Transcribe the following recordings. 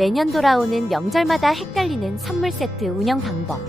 매년 돌아오는 명절마다 헷갈리는 선물 세트 운영 방법.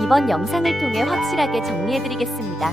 이번 영상을 통해 확실하게 정리해드리겠습니다.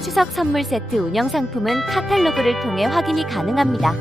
추석 선물 세트 운영 상품은 카탈로그를 통해 확인이 가능합니다.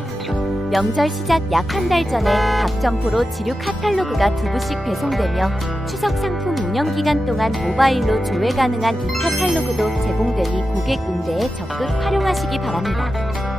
명절 시작 약 한 달 전에 각 점포로 지류 카탈로그가 두 부씩 배송되며 추석 상품 운영 기간 동안 모바일로 조회 가능한 이 카탈로그도 제공되니 고객 응대에 적극 활용하시기 바랍니다.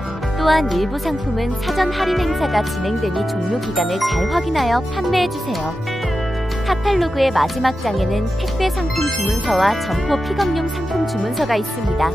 또한 일부 상품은 사전 할인 행사가 진행되니 종료 기간을 잘 확인하여 판매해주세요. 카탈로그의 마지막 장에는 택배 상품 주문서와 점포 픽업용 상품 주문서가 있습니다.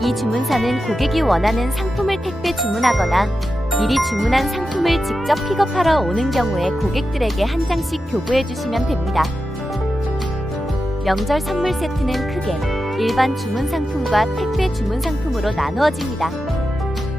이 주문서는 고객이 원하는 상품을 택배 주문하거나 미리 주문한 상품을 직접 픽업하러 오는 경우에 고객들에게 한 장씩 교부해 주시면 됩니다. 명절 선물 세트는 크게 일반 주문 상품과 택배 주문 상품으로 나누어집니다.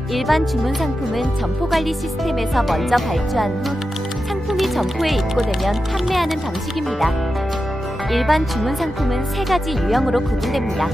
일반 주문 상품은 점포 관리 시스템에서 먼저 발주한 후 상품이 점포에 입고되면 판매하는 방식입니다. 일반 주문 상품은 세 가지 유형으로 구분됩니다.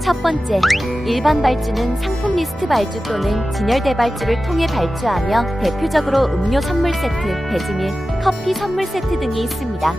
첫 번째, 일반 발주는 상품 리스트 발주 또는 진열대 발주를 통해 발주하며 대표적으로 음료 선물 세트, 배지밀, 커피 선물 세트 등이 있습니다.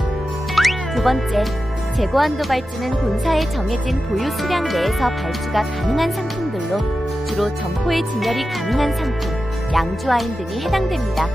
두 번째, 재고한도 발주는 본사에 정해진 보유 수량 내에서 발주가 가능한 상품들로 주로 점포에 진열이 가능한 상품, 양주 와인 등이 해당됩니다.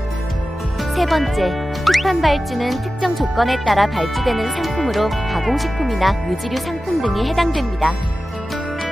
세 번째, 특판 발주는 특정 조건에 따라 발주되는 상품으로 가공식품이나 유지류 상품 등이 해당됩니다.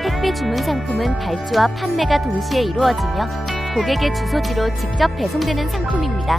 택배 주문 상품은 발주와 판매가 동시에 이루어지며 고객의 주소지로 직접 배송되는 상품입니다.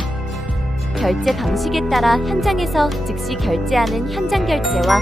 결제 방식에 따라 현장에서 즉시 결제하는 현장 결제와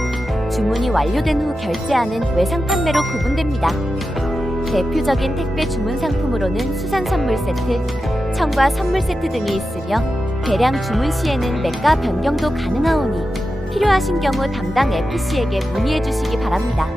주문이 완료된 후 결제하는 외상 판매로 구분됩니다. 대표적인 택배 주문 상품으로는 수산 선물 세트, 청과 선물 세트 등이 있으며 대량 주문 시에는 매가 변경도 가능하오니 필요하신 경우 담당 FC에게 문의해 주시기 바랍니다.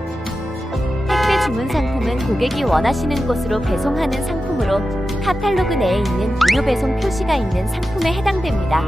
택배 주문 상품은 고객이 원하시는 곳으로 배송하는 상품으로 카탈로그 내에 있는 무료 배송 표시가 있는 상품에 해당됩니다.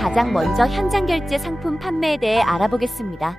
가장 먼저 현장 결제 상품 판매에 대해 알아보겠습니다.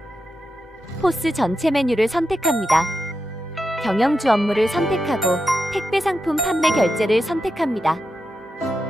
포스 전체 메뉴를 선택합니다. 경영주 업무를 선택하고 택배 상품 판매 결제를 선택합니다.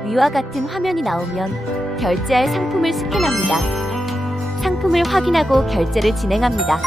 위와 같은 화면이 나오면 결제할 상품을 스캔합니다. 상품을 확인하고 결제를 진행합니다.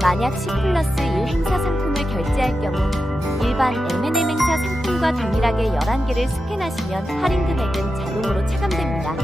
만약 10 플러스 1 행사 상품을 결제할 경우 일반 M&M 행사 상품과 동일하게 11개를 스캔하시면 할인 금액은 자동으로 체감됩니다.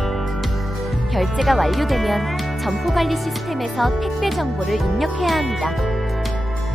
결제가 완료되면 점포관리 시스템에서 택배 정보를 입력해야 합니다.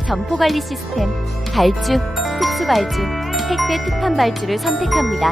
점포관리 시스템, 발주, 특수발주, 택배 특판 발주를 선택합니다.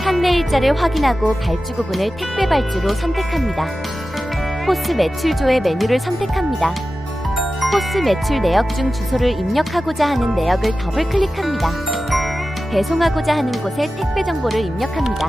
판매 일자를 확인하고 발주 구분을 택배 발주로 선택합니다. 포스 매출조의 메뉴를 선택합니다. 포스 매출 내역 중 주소를 입력하고자 하는 내역을 더블 클릭합니다. 배송하고자 하는 곳에 택배 정보를 입력합니다.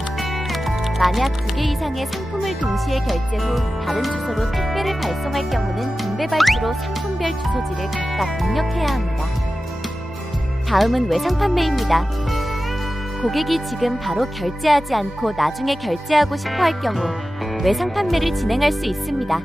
만약 두개 이상의 상품을 동시에 결제 후 다른 주소로 택배를 발송할 경우는 분배 발주로 상품별 주소지를 각각 입력해야 합니다. 다음은 외상 판매입니다. 고객이 지금 바로 결제하지 않고 나중에 결제하고 싶어 할 경우 외상 판매를 진행할 수 있습니다.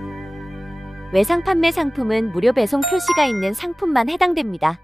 외상 판매 상품은 무료 배송 표시가 있는 상품만 해당됩니다.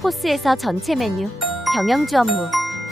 포스에서 전체 메뉴, 경영주 업무,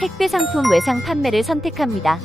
택배 상품 외상 판매를 선택합니다.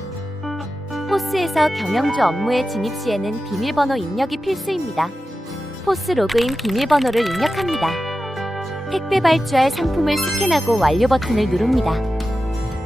포스에서 경영주 업무에 진입 시에는 비밀번호 입력이 필수입니다. 포스 로그인 비밀번호를 입력합니다. 택배 발주할 상품을 스캔하고 완료 버튼을 누릅니다.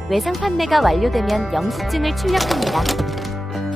외상 판매가 완료되면 영수증을 출력합니다.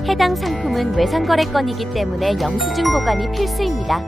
해당 상품은 외상 거래건이기 때문에 영수증 보관이 필수입니다.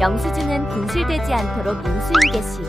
영수증은 분실되지 않도록 인수인계 시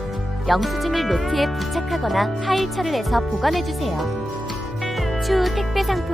영수증을 노트에 부착하거나 파일처를 해서 보관해주세요.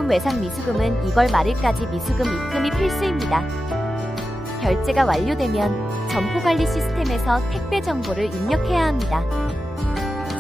외상 미수금은 2월 말일까지 미수금 입금이 필수입니다. 결제가 완료되면 점포관리 시스템에서 택배 정보를 입력해야 합니다.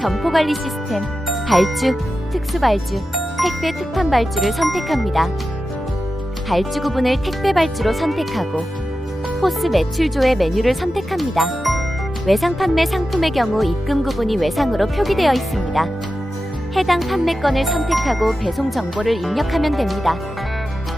점포관리 시스템, 발주, 특수발주, 택배 특판 발주를 선택합니다. 발주 구분을 택배 발주로 선택하고 포스 매출조의 메뉴를 선택합니다. 외상 판매 상품의 경우 입금 구분이 외상으로 표기되어 있습니다. 해당 판매건을 선택하고 배송 정보를 입력하면 됩니다.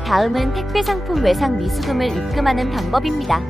다음은 택배 상품 외상 미수금을 입금하는 방법입니다.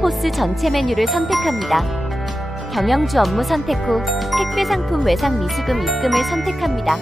포스 전체 메뉴를 선택합니다. 경영주 업무 선택 후 택배 상품 외상 미수금 입금을 선택합니다.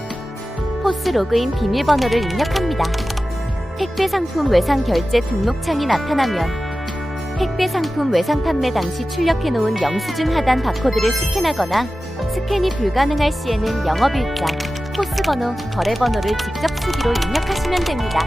포스 로그인 비밀번호를 입력합니다. 택배 상품 외상 결제 등록 창이 나타나면 택배 상품 외상 판매 당시 출력해 놓은 영수증 하단 바코드를 스캔하거나 스캔이 불가능할 시에는 영업일자, 포스 번호, 거래 번호를 직접 수기로 입력하시면 됩니다.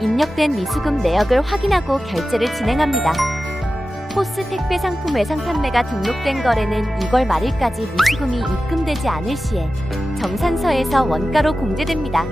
입력된 미수금 내역을 확인하고 결제를 진행합니다. 포스 택배 상품 외상 판매가 등록된 거래는 2월 말일까지 미수금이 입금되지 않을 시에 정산서에서 원가로 공제됩니다.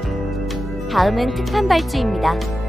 다음은 특판 발주입니다.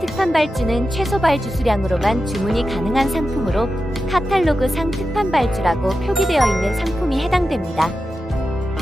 특판 발주는 최소 발주 수량으로만 주문이 가능한 상품으로 카탈로그 상 특판 발주라고 표기되어 있는 상품이 해당됩니다.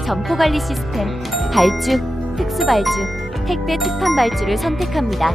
점포 관리 시스템, 발주, 특수 발주, 택배 특판 발주를 선택합니다.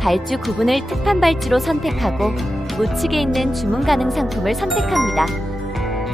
발주 구분을 특판 발주로 선택하고 우측에 있는 주문 가능 상품을 선택합니다.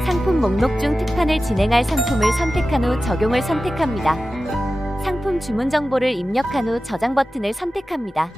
상품 목록 중 특판을 진행할 상품을 선택한 후 적용을 선택합니다. 상품 주문 정보를 입력한 후 저장 버튼을 선택합니다.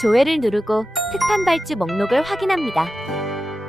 조회를 누르고 특판 발주 목록을 확인합니다.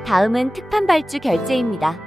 다음은 특판 발주 결제입니다.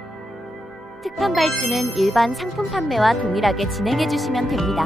특판 발주는 일반 상품 판매와 동일하게 진행해 주시면 됩니다.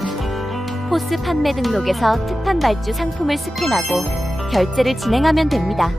포스 판매 등록에서 특판 발주 상품을 스캔하고 결제를 진행하면 됩니다.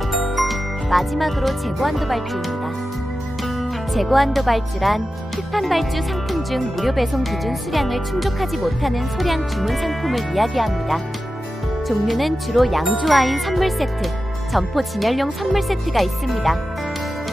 마지막으로 재고한도 발주입니다. 재고한도 발주란 특판 발주 상품 중 무료 배송 기준 수량을 충족하지 못하는 소량 주문 상품을 이야기합니다. 종류는 주로 양주 와인 선물 세트, 점포 진열용 선물 세트가 있습니다.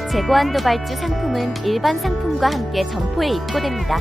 재고한도 발주 상품은 일반 상품과 함께 점포에 입고됩니다.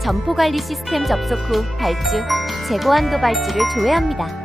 점포 관리 시스템 접속 후 발주, 재고한도 발주를 조회합니다.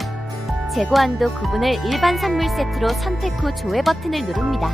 재고한도 구분을 일반 선물 세트로 선택 후 조회 버튼을 누릅니다.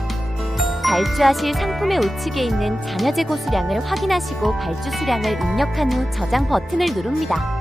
발주하실 상품의 우측에 있는 잔여 재고 수량을 확인하시고 발주 수량을 입력한 후 저장 버튼을 누릅니다.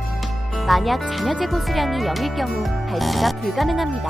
만약 잔여 재고 수량이 0일 경우 발주가 불가능합니다.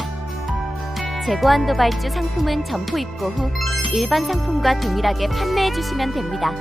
재고한도 발주 상품은 점포 입고 후 일반 상품과 동일하게 판매해 주시면 됩니다.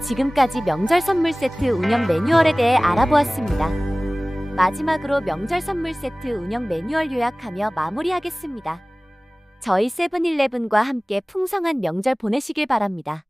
지금까지 명절 선물 세트 운영 매뉴얼에 대해 알아보았습니다. 마지막으로 명절 선물 세트 운영 매뉴얼 요약하며 마무리하겠습니다. 저희 세븐일레븐과 함께 풍성한 명절 보내시길 바랍니다.